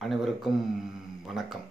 அனைவருக்கும் வணக்கம்.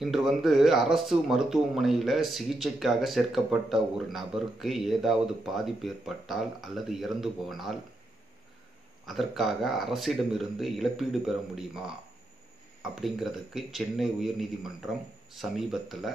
இன்று வந்து அரசு மருத்துவமனையில் சிகிச்சைக்காக சேர்க்கப்பட்ட ஒரு நபருக்கு ஏதாவது பாதிப்பு ஏற்பட்டால் அல்லது இறந்து போனால் அதற்காக அரசிடமிருந்து இழப்பீடு பெற முடியுமா? அப்படிங்கிறதுக்கு சென்னை உயர்நீதிமன்றம் சமீபத்தில்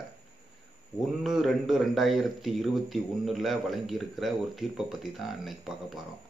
ஒன்று ரெண்டு ரெண்டாயிரத்தி இருபத்தி ஒன்றில் வழங்கியிருக்கிற ஒரு தீர்ப்பை பற்றி தான் இன்னைக்கு பார்க்க போகிறோம்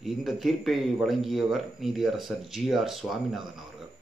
இந்த தீர்ப்பை வழங்கியவர் நீதியரசர் ஜிஆர் சுவாமிநாதன் அவர்கள்.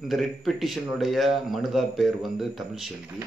இந்த ரெட் பெட்டிஷனுடைய மனுதார் பேர் வந்து தமிழ் செல்வி.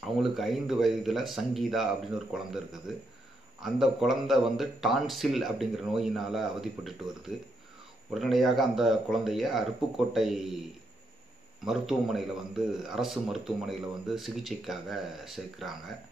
அவங்களுக்கு ஐந்து வயதில் சங்கீதா அப்படின்னு ஒரு குழந்தை இருக்குது. அந்த குழந்தை வந்து டான்சில் அப்படிங்கிற நோயினால் அவதிப்பட்டுட்டு வருது. உடனடியாக அந்த குழந்தைய அருப்புக்கோட்டை மருத்துவமனையில் வந்து அரசு மருத்துவமனையில் வந்து சிகிச்சைக்காக சேர்க்குறாங்க.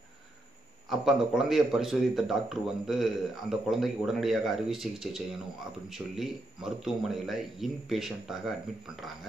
அப்போ அந்த குழந்தைய பரிசோதித்த டாக்டர் வந்து அந்த குழந்தைக்கு உடனடியாக அறுவை சிகிச்சை செய்யணும் அப்படின்னு சொல்லி மருத்துவமனையில் இன்பேஷண்ட்டாக அட்மிட் பண்ணுறாங்க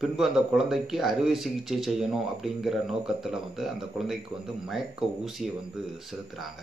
பின்பு அந்த குழந்தைக்கு அறுவை சிகிச்சை செய்யணும் அப்படிங்கிற நோக்கத்தில் வந்து அந்த குழந்தைக்கு வந்து மயக்க ஊசியை வந்து செலுத்துகிறாங்க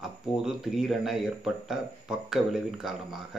அப்போது திடீரென ஏற்பட்ட பக்க விளைவின் காரணமாக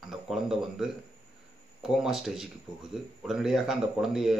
அந்த குழந்தை வந்து கோமா ஸ்டேஜுக்கு போகுது. உடனடியாக அந்த குழந்தைய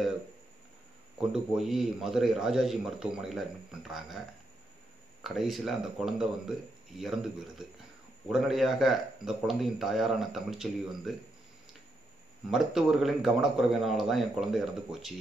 கொண்டு போய் மதுரை ராஜாஜி மருத்துவமனையில் அட்மிட் பண்ணுறாங்க கடைசியில் அந்த குழந்தை வந்து இறந்து போயிடுது உடனடியாக இந்த குழந்தையின் தாயாரான தமிழ்ச்செல்வி வந்து மருத்துவர்களின் கவனக்குறைவினால தான் என் குழந்தை இறந்து போச்சு.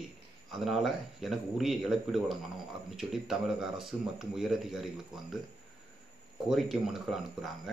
அதனால் எனக்கு உரிய இழப்பீடு வழங்கணும் அப்படின்னு சொல்லி தமிழக அரசு மற்றும் உயரதிகாரிகளுக்கு வந்து கோரிக்கை மனுக்கள் அனுப்புகிறாங்க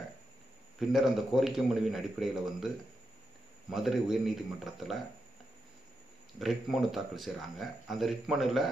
பின்னர் அந்த கோரிக்கை மனுவின் அடிப்படையில் வந்து மதுரை உயர்நீதிமன்றத்தில் ரிட் மனு தாக்கல் செய்கிறாங்க அந்த ரிட் மனுவில்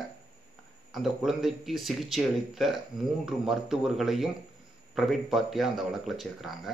அந்த குழந்தைக்கு சிகிச்சை அளித்த மூன்று மருத்துவர்களையும் ப்ரைவேட் பார்ட்டியாக அந்த வழக்கில் சேர்க்குறாங்க.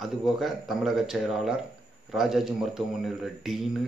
அதுபோக தமிழக செயலாளர் ராஜாஜி மருத்துவமனையோட டீனு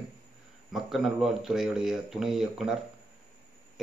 மக்கள் நல்வாழ்வுத்துறையுடைய துணை இயக்குனர்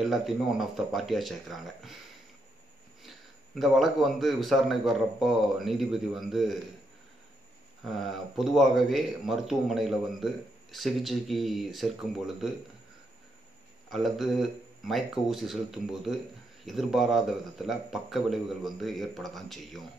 எல்லாத்தையுமே ஒன் ஆஃப் த பார்ட்டியாக சேர்க்குறாங்க. இந்த வழக்கு வந்து விசாரணைக்கு வர்றப்போ நீதிபதி வந்து பொதுவாகவே மருத்துவமனையில் வந்து சிகிச்சைக்கு சேர்க்கும் பொழுது அல்லது மயக்க ஊசி செலுத்தும் போது எதிர்பாராத விதத்தில் பக்க விளைவுகள் வந்து ஏற்பட தான் செய்யும்.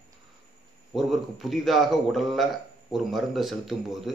ஒருவருக்கு புதிதாக உடலில் ஒரு மருந்தை செலுத்தும் போது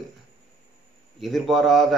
எதிர்பாராத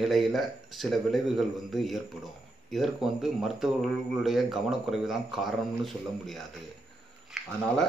நிலையில் சில விளைவுகள் வந்து ஏற்படும். இதற்கு வந்து மருத்துவர்களுடைய கவனக்குறைவு தான் காரணம்னு சொல்ல முடியாது. அதனால்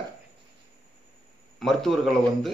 மருத்துவர்களை வந்து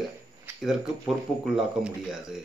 இதற்கு பொறுப்புக்குள்ளாக்க முடியாது.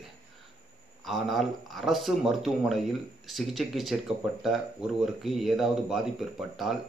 ஆனால் அரசு மருத்துவமனையில் சிகிச்சைக்கு சேர்க்கப்பட்ட ஒருவருக்கு ஏதாவது பாதிப்பு ஏற்பட்டால்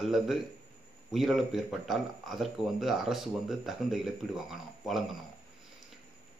அல்லது உயிரிழப்பு ஏற்பட்டால் அதற்கு வந்து அரசு வந்து தகுந்த இழப்பீடு வாங்கணும் வழங்கணும்.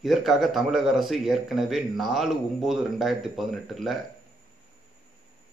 இதற்காக தமிழக அரசு ஏற்கனவே நாலு ஒம்பது ரெண்டாயிரத்தி பதினெட்டில்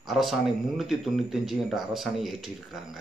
அரசாணை முந்நூற்றி தொண்ணூத்தஞ்சு என்ற அரசாணையை ஏற்றியிருக்கிறாங்க.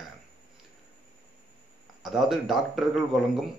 அதாவது டாக்டர்கள் வழங்கும்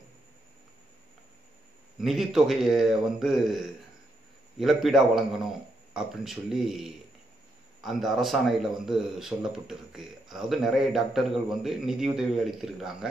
நிதித்தொகையை வந்து இழப்பீடாக வழங்கணும் அப்படின்னு சொல்லி அந்த அரசாணையில் வந்து சொல்லப்பட்டிருக்கு. அதாவது நிறைய டாக்டர்கள் வந்து நிதியுதவி அளித்திருக்கிறாங்க.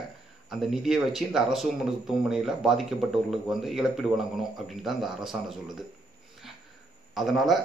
அந்த நிதியை வச்சு இந்த அரசு மருத்துவமனையில் பாதிக்கப்பட்டவர்களுக்கு வந்து இழப்பீடு வழங்கணும் அப்படின்னு தான் இந்த அரசாணை சொல்லுது. அதனால்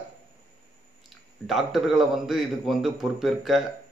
டாக்டர்களை வந்து இதுக்கு வந்து பொறுப்பேற்க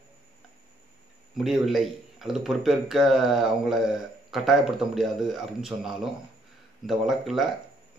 முடியவில்லை. அல்லது பொறுப்பேற்க அவங்கள கட்டாயப்படுத்த முடியாது அப்படின்னு சொன்னாலும் இந்த வழக்கில்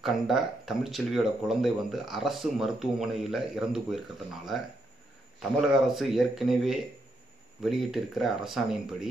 கண்ட தமிழ்ச்செல்வியோட குழந்தை வந்து அரசு மருத்துவமனையில் இறந்து போயிருக்கிறதுனால தமிழக அரசு ஏற்கனவே வெளியிட்டிருக்கிற அரசாணையின்படி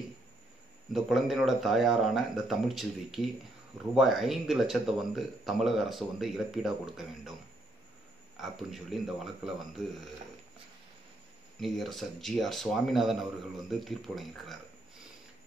இந்த குழந்தையினோட தாயாரான இந்த தமிழ்ச்செல்விக்கு ரூபாய் ஐந்து லட்சத்தை வந்து தமிழக அரசு வந்து இழப்பீடாக கொடுக்க வேண்டும் அப்படின்னு சொல்லி இந்த வழக்கில் வந்து நீதியரசர் ஜி ஆர் சுவாமிநாதன் அவர்கள் வந்து தீர்ப்பு வழங்கியிருக்கிறார்.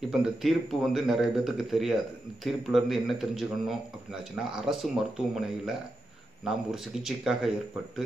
இப்போ இந்த தீர்ப்பு வந்து நிறைய பேர்த்துக்கு தெரியாது. இந்த தீர்ப்புலேருந்து என்ன தெரிஞ்சுக்கணும் அப்படின்னாச்சுன்னா அரசு மருத்துவமனையில் நாம் ஒரு சிகிச்சைக்காக ஏற்பட்டு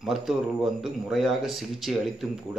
மருத்துவர்கள் வந்து முறையாக சிகிச்சை அளித்தும் கூட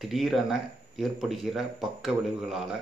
திடீரென ஏற்படுகிற பக்க விளைவுகளால்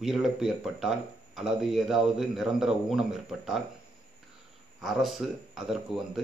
உயிரிழப்பு ஏற்பட்டால் அல்லது ஏதாவது நிரந்தர ஊனம் ஏற்பட்டால் அரசு அதற்கு வந்து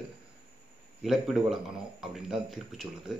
இழப்பீடு வழங்கணும் அப்படின்னு தான் தீர்ப்பு சொல்லுது.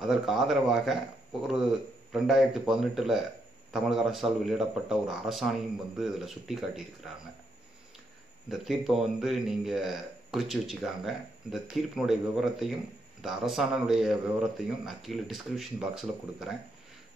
அதற்கு ஆதரவாக ஒரு ரெண்டாயிரத்தி பதினெட்டில் தமிழக அரசால் வெளியிடப்பட்ட ஒரு அரசாணையும் வந்து இதில் சுட்டி காட்டியிருக்கிறாங்க இந்த தீர்ப்பை வந்து நீங்கள் குறித்து வச்சுக்காங்க. இந்த தீர்ப்பினுடைய விவரத்தையும் இந்த அரசாணனுடைய விவரத்தையும் நான் கீழே டிஸ்கிரிப்ஷன் பாக்ஸில் கொடுக்குறேன்.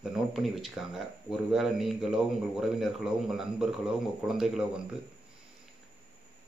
இதை நோட் பண்ணி வச்சுக்காங்க. ஒருவேளை நீங்களோ உங்கள் உறவினர்களோ உங்கள் நண்பர்களோ உங்கள் குழந்தைகளோ வந்து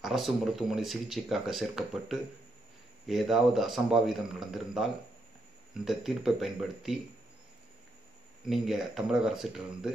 அரசு மருத்துவமனை சிகிச்சைக்காக சேர்க்கப்பட்டு ஏதாவது அசம்பாவிதம் நடந்திருந்தால் இந்த தீர்ப்பை பயன்படுத்தி நீங்கள் தமிழக அரசிட்டிருந்து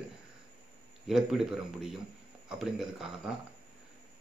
இழப்பீடு பெற முடியும் அப்படிங்கிறதுக்காக தான்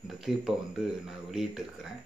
இந்த தீர்ப்பை வந்து நான் வெளியிட்டு இருக்கிறேன்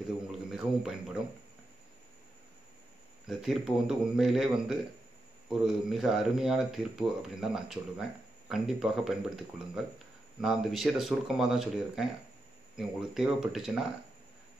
இது உங்களுக்கு மிகவும் பயன்படும். இந்த தீர்ப்பு வந்து உண்மையிலே வந்து ஒரு மிக அருமையான தீர்ப்பு அப்படின்னு தான் நான் சொல்லுவேன். கண்டிப்பாக பயன்படுத்தி கொள்ளுங்கள். நான் அந்த விஷயத்தை சுருக்கமாக தான் சொல்லியிருக்கேன். உங்களுக்கு தேவைப்பட்டுச்சுன்னா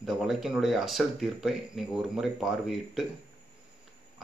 இந்த வழக்கினுடைய அசல் தீர்ப்பை நீங்கள் ஒரு முறை பார்வையிட்டு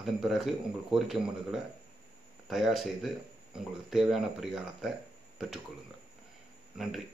அதன் பிறகு உங்கள் கோரிக்கை மனுக்களை தயார் செய்து உங்களுக்கு தேவையான பரிகாரத்தை பெற்றுக்கொள்ளுங்கள். நன்றி.